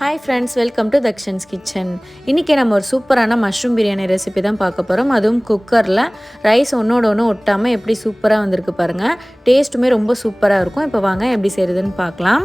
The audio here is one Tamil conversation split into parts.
Hi friends welcome to Dakshan's kitchen இன்றைக்கி நம்ம ஒரு சூப்பரான மஷ்ரூம் பிரியாணி ரெசிபி தான் பார்க்க போகிறோம் அதுவும் குக்கரில் ரைஸ் ஒன்றோட ஒன்று ஒட்டாமல் எப்படி சூப்பராக வந்திருக்கு பாருங்கள் டேஸ்ட்டுமே ரொம்ப சூப்பராக இருக்கும். இப்போ வாங்க எப்படி செய்கிறதுன்னு பார்க்கலாம்.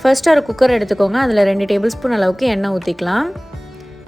ஃபர்ஸ்ட் ஒரு குக்கர் எடுத்துக்கோங்க. அதில் ரெண்டு டேபிள் ஸ்பூன் அளவுக்கு எண்ணெய் ஊற்றிக்கலாம்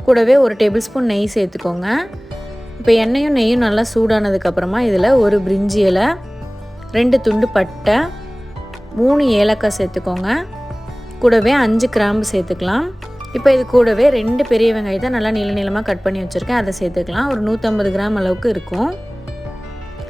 கூடவே ஒரு டேபிள் ஸ்பூன் நெய் சேர்த்துக்கோங்க. இப்போ எண்ணெயும் நெய்யும் நல்லா சூடானதுக்கப்புறமா இதில் ஒரு பிரிஞ்சி இலை ரெண்டு துண்டு பட்டை மூணு ஏலக்காய் சேர்த்துக்கோங்க. கூடவே அஞ்சு கிராம்பு சேர்த்துக்கலாம். இப்போ இது கூடவே ரெண்டு பெரிய வெங்காயத்தை நல்லா நீள நீளமாக கட் பண்ணி வச்சுருக்கேன். அதை சேர்த்துக்கலாம். ஒரு நூற்றம்பது கிராம் அளவுக்கு இருக்கும்.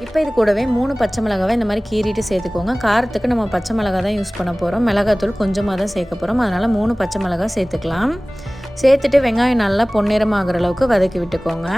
இப்போ இது கூடவே மூணு பச்சை மிளகாவை இந்த மாதிரி கீறிட்டு சேர்த்துக்கோங்க. காரத்துக்கு நம்ம பச்சை மிளகா தான் யூஸ் பண்ண போகிறோம் மிளகாத்தூள் கொஞ்சமாக தான் சேர்க்க போகிறோம் அதனால் மூணு பச்சை மிளகா சேர்த்துக்கலாம். சேர்த்துட்டு வெங்காயம் நல்லா பொன்னிறமாகிற அளவுக்கு வதக்கி விட்டுக்கோங்க.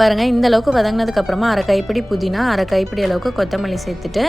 பாருங்கள் இந்த அளவுக்கு வதங்கினதுக்கப்புறமா அரை கைப்பிடி புதினா அரை கைப்பிடி அளவுக்கு கொத்தமல்லி சேர்த்துட்டு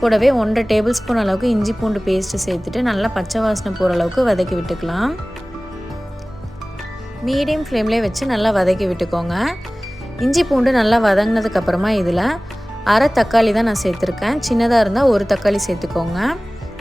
கூடவே ஒன்றரை டேபிள் ஸ்பூன் அளவுக்கு இஞ்சி பூண்டு பேஸ்ட்டு சேர்த்துட்டு நல்லா பச்சை வாசனை போகிற அளவுக்கு வதக்கி விட்டுக்கலாம். மீடியம் ஃப்ளேம்லேயே வச்சு நல்லா வதக்கி விட்டுக்கோங்க. இஞ்சி பூண்டு நல்லா வதங்கினதுக்கப்புறமா இதில் அரை தக்காளி தான் நான் சேர்த்துருக்கேன். சின்னதாக இருந்தால் ஒரு தக்காளி சேர்த்துக்கோங்க.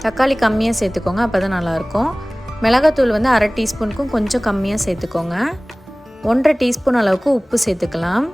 தக்காளி கம்மியாக சேர்த்துக்கோங்க அப்போ தான் நல்லாயிருக்கும். மிளகாத்தூள் வந்து அரை டீஸ்பூனுக்கும் கொஞ்சம் கம்மியாக சேர்த்துக்கோங்க. ஒன்றரை டீஸ்பூன் அளவுக்கு உப்பு சேர்த்துக்கலாம்.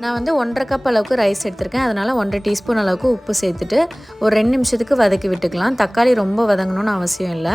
நான் வந்து ஒன்றரை கப் அளவுக்கு ரைஸ் எடுத்திருக்கேன். அதனால் ஒன்றரை டீஸ்பூன் அளவுக்கு உப்பு சேர்த்துட்டு ஒரு ரெண்டு நிமிஷத்துக்கு வதக்கி விட்டுக்கலாம். தக்காளி ரொம்ப வதங்கணும்னு அவசியம் இல்லை.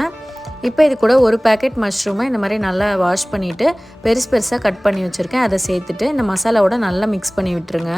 இப்போ இது கூட ஒரு பேக்கெட் மஷ்ரூமை இந்த மாதிரி நல்லா வாஷ் பண்ணிவிட்டு பெருசு பெருசாக கட் பண்ணி வச்சுருக்கேன். அதை சேர்த்துட்டு இந்த மசாலாவோட நல்லா மிக்ஸ் பண்ணி விட்டுருங்க.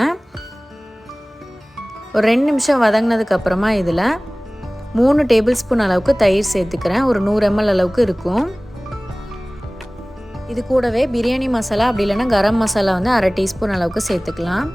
ஒரு ரெண்டு நிமிஷம் வதங்கினதுக்கப்புறமா இதில் மூணு டேபிள் ஸ்பூன் அளவுக்கு தயிர் சேர்த்துக்கிறேன். ஒரு நூறு எம்எல் அளவுக்கு இருக்கும். இது கூடவே பிரியாணி மசாலா அப்படி இல்லைன்னா கரம் மசாலா வந்து அரை டீஸ்பூன் அளவுக்கு சேர்த்துக்கலாம்.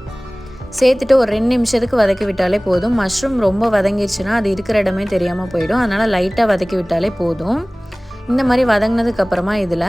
சேர்த்துட்டு ஒரு ரெண்டு நிமிஷத்துக்கு வதக்கி விட்டாலே போதும். மஷ்ரூம் ரொம்ப வதங்கிடுச்சுன்னா அது இருக்கிற இடமே தெரியாமல் போயிடும். அதனால் லைட்டாக வதக்கி விட்டாலே போதும். இந்த மாதிரி வதங்கினதுக்கப்புறமா இதில்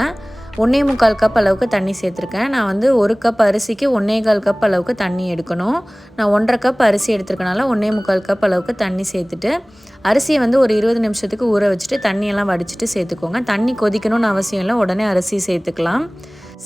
ஒன்றே முக்கால் கப் அளவுக்கு தண்ணி சேர்த்துருக்கேன். நான் வந்து ஒரு கப் அரிசிக்கு ஒன்றே கால் கப் அளவுக்கு தண்ணி எடுக்கணும். நான் ஒன்றரை கப் அரிசி எடுத்துருக்கனால ஒன்றே முக்கால் கப் அளவுக்கு தண்ணி சேர்த்துட்டு அரிசியை வந்து ஒரு இருபது நிமிஷத்துக்கு ஊற வச்சுட்டு தண்ணியெல்லாம் வடிச்சிட்டு சேர்த்துக்கோங்க. தண்ணி கொதிக்கணும்னு அவசியம் இல்லை. உடனே அரிசி சேர்த்துக்கலாம்.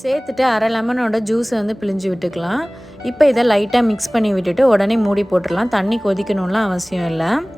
சேர்த்துட்டு அரை லெமனோட ஜூஸை வந்து பிழிஞ்சு விட்டுக்கலாம். இப்போ இதை லைட்டாக மிக்ஸ் பண்ணி விட்டுட்டு உடனே மூடி போட்டுடலாம். தண்ணி கொதிக்கணும்லாம் அவசியம் இல்லை.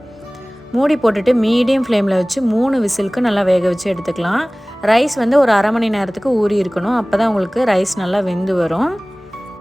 மூடி போட்டுட்டு மீடியம் ஃப்ளேமில் வச்சு மூணு விசிலுக்கு நல்லா வேக வச்சு எடுத்துக்கலாம். ரைஸ் வந்து ஒரு அரை மணி நேரத்துக்கு ஊறி இருக்கணும். அப்போ தான் உங்களுக்கு ரைஸ் நல்லா வெந்து வரும்.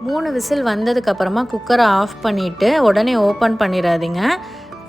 மூணு விசில் வந்ததுக்கப்புறமா குக்கரை ஆஃப் பண்ணிவிட்டு உடனே ஓப்பன் பண்ணிடாதீங்க.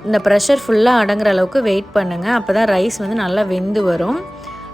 இந்த ப்ரெஷர் ஃபுல்லாக அடங்குற அளவுக்கு வெயிட் பண்ணுங்கள் அப்போ தான் ரைஸ் வந்து நல்லா வெந்து வரும்.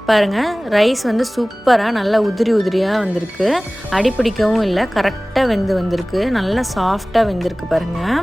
பாருங்கள் ரைஸ் வந்து சூப்பராக நல்லா உதிரி உதிரியாக வந்திருக்கு. அடிப்பிடிக்கவும் இல்லை கரெக்டாக வெந்து வந்திருக்கு. நல்லா சாஃப்டாக வெந்திருக்கு பாருங்கள்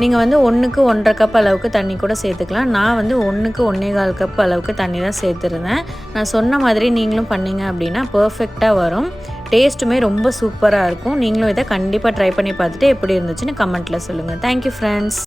நீங்கள் வந்து ஒன்றுக்கு ஒன்றரை கப் அளவுக்கு தண்ணி கூட சேர்த்துக்கலாம். நான் வந்து ஒன்றுக்கு ஒன்றே கால் கப் அளவுக்கு தண்ணி தான் சேர்த்துருந்தேன். நான் சொன்ன மாதிரி நீங்களும் பண்ணீங்க அப்படின்னா பர்ஃபெக்டாக வரும். டேஸ்ட்டுமே ரொம்ப சூப்பராக இருக்கும். நீங்களும் இதை கண்டிப்பாக ட்ரை பண்ணி பார்த்துட்டு எப்படி இருந்துச்சுன்னு கமெண்ட்டில் சொல்லுங்கள் தேங்க்யூ ஃப்ரெண்ட்ஸ்